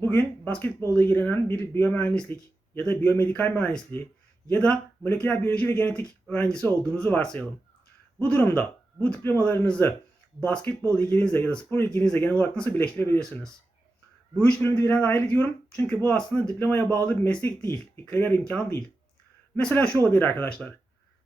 Bugün basketbolla ilgilenen bir biyomühendislik ya da biyomedikal mühendisliği ya da moleküler biyoloji ve genetik öğrencisi olduğunuzu varsayalım. Bu durumda bu diplomalarınızı basketbol ilginizle ya da spor ilginizle genel olarak nasıl birleştirebilirsiniz? Bu üç bölümü de bir arada ayrı ediyorum. Çünkü bu aslında diplomaya bağlı bir meslek değil, bir kariyer imkanı değil. Mesela şu olabilir arkadaşlar.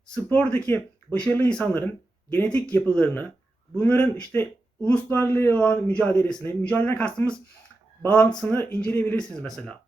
Spordaki başarılı insanların genetik yapılarını, bunların işte uluslararası olan mücadelesini, mücadeleden kastımız bağlantısını inceleyebilirsiniz mesela.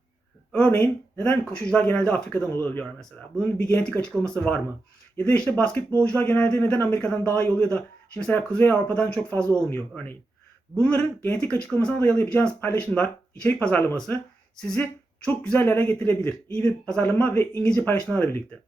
Örneğin neden koşucular genelde Afrika'dan olabiliyor mesela? Bunun bir genetik açıklaması var mı? Ya da işte basketbolcular genelde neden Amerika'dan daha iyi oluyor da şimdi mesela Kuzey Avrupa'dan çok fazla olmuyor örneğin. Bunların genetik açıklamasına dayalı yapacağınız paylaşımlar, içerik pazarlaması sizi çok güzel yere getirebilir. İyi bir pazarlama ve İngilizce paylaşımlarla birlikte.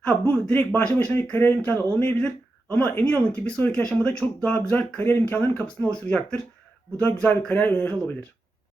Ha bu direkt başlı başına bir kariyer imkanı olmayabilir ama emin olun ki bir sonraki aşamada çok daha güzel kariyer imkanlarının kapısını oluşturacaktır. Bu da güzel bir kariyer önerisi olabilir.